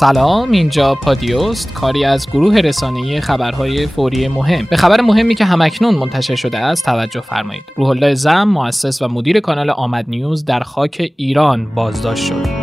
سلام اینجا پادیوست کاری از گروه رسانه‌ای خبرهای فوری مهم. به خبر مهمی که همکنون منتشر شده است توجه فرمایید. روح الله زم مؤسس و مدیر کانال آمد نیوز در خاک ایران بازداشت شد.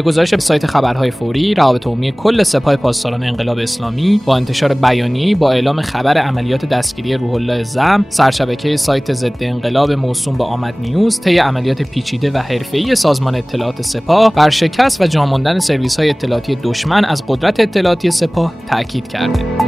به گزارش سایت خبرهای فوری روابط عمومی کل سپاه پاسداران انقلاب اسلامی با انتشار بیانیه‌ای با اعلام خبر عملیات دستگیری روح الله زم سرشبکه سایت ضد انقلاب موسوم به آمد نیوز طی عملیات پیچیده و حرفه‌ای سازمان اطلاعات سپاه بر شکست و جاماندن سرویس‌های اطلاعاتی دشمن از قدرت اطلاعاتی سپاه تاکید کرده.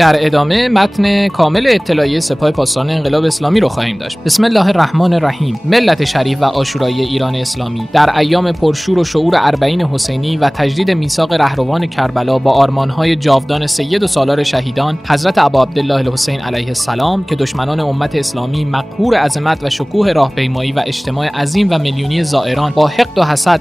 در ادامه متن کامل اطلاعیه سپاه پاسداران انقلاب اسلامی رو خواهیم داشت. بسم الله الرحمن الرحیم. ملت شریف و آشورایی ایران اسلامی. در ایام پرشور و شعور اربعین حسینی و تجدید میثاق رهروان کربلا با آرمانهای جاودان سید و سالار شهیدان حضرت ابا عبدالله الحسین علیه السلام که دشمنان امت اسلامی مقهور عظمت و شکوه راهپیمایی و اجتماع عظیم و میلیونی زائران با حقد و حسد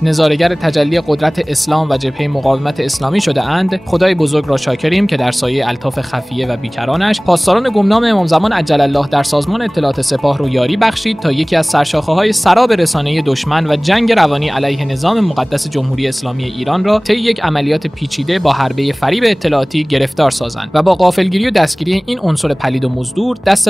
نظارگر تجلی قدرت اسلام و جبهه مقاومت اسلامی شده اند خدای بزرگ را شاکریم که در سایه الطاف خفیه و بیکرانش پاسداران گمنام امام زمان عجل الله در سازمان اطلاعات سپاه رو یاری بخشید تا یکی از سرشاخه های سراب رسانه دشمن و جنگ روانی علیه نظام مقدس جمهوری اسلامی ایران را طی یک عملیات پیچیده با حربه فریب اطلاعاتی گرفتار سازند و با غافلگیری و دستگیری این عنصر پلید و مزدور دست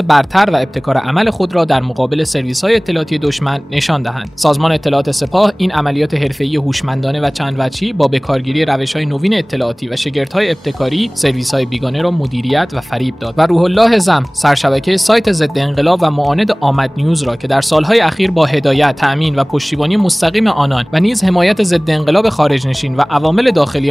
برتر و ابتکار عمل خود را در مقابل سرویس های اطلاعاتی دشمن نشان دهند. سازمان اطلاعات سپاه این عملیات حرفه‌ای هوشمندانه و چند وجهی با بکارگیری روش‌های نوین اطلاعاتی و شگردهای ابتکاری سرویس‌های بیگانه را مدیریت و فریب داد و روح الله زم سرشبکه سایت ضد انقلاب و معاند آمد نیوز را که در سالهای اخیر با هدایت تأمین و پشتیبانی مستقیم آنان و نیز حمایت ضد انقلاب خارج نشین و عوامل داخلی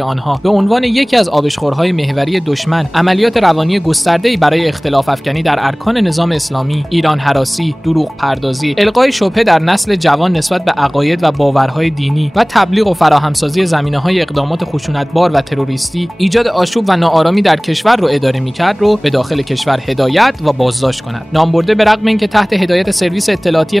آنها به عنوان یکی از آبشخورهای محوری دشمن عملیات روانی گسترده‌ای برای اختلاف افکنی در ارکان نظام اسلامی ایران حراسی دروغ پردازی القای شبهه در نسل جوان نسبت به عقاید و باورهای دینی و تبلیغ و فراهمسازی زمینه‌های اقدامات خشونتبار و تروریستی ایجاد آشوب و ناآرامی در کشور رو اداره می‌کرد رو به داخل کشور هدایت و بازداشت کند. نامبرده به رغم اینکه تحت هدایت سرویس اطلاعاتی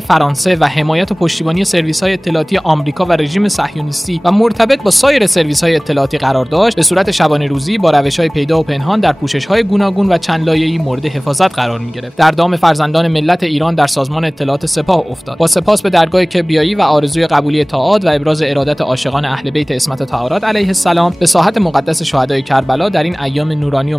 فرانسه و حمایت و پشتیبانی سرویس های اطلاعاتی آمریکا و رژیم صهیونیستی و مرتبط با سایر سرویس های اطلاعاتی قرار داشت به صورت شبانه روزی با روش های پیدا و پنهان در پوشش های گوناگون و چند لایه‌ای مورد حفاظت قرار می گرفت در دام فرزندان ملت ایران در سازمان اطلاعات سپاه افتاد. با سپاس به درگاه کبریایی و آرزوی قبولی تاعاد و ابراز ارادت عاشقان اهل بیت اسمت طهارات علیه السلام به ساحت مقدس شهدای کربلا در این ایام نورانی و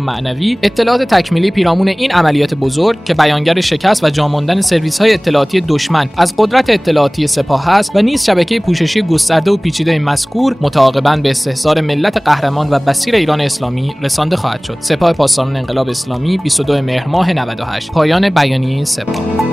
معنوی اطلاعات تکمیلی پیرامون این عملیات بزرگ که بیانگر شکست و جاماندن سرویس های اطلاعاتی دشمن از قدرت اطلاعاتی سپاه است و نیز شبکه پوششی گسترده و پیچیده مذکور متعاقبا به استحضار ملت قهرمان و بسیر ایران اسلامی رسانده خواهد شد. سپاه پاسداران انقلاب اسلامی 22 مهر ماه 98 پایان بیانیه سپاه.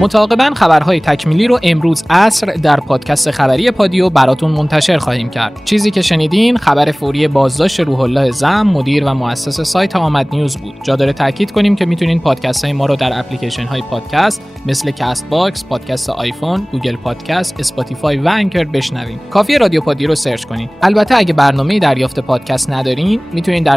متعاقبا خبرهای تکمیلی رو امروز عصر در پادکست خبری پادیو براتون منتشر خواهیم کرد. چیزی که شنیدین خبر فوری بازداشت روح الله زم مدیر و مؤسس سایت آمد نیوز بود. جا داره تاکید کنیم که می‌تونین پادکست های ما رو در اپلیکیشن های پادکست مثل Castbox پادکست آیفون Google Podcast Spotify و Anchor بشنوین. کافیه رادیو پادیو رو search کنین. البته اگه برنامه دریافت پادکست ندارین می‌تونین در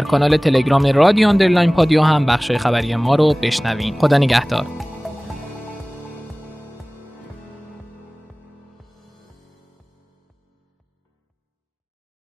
کانال تلگرام رادیو underline پادیو هم بخش خبری ما رو بشنوین. خدا نگهدار.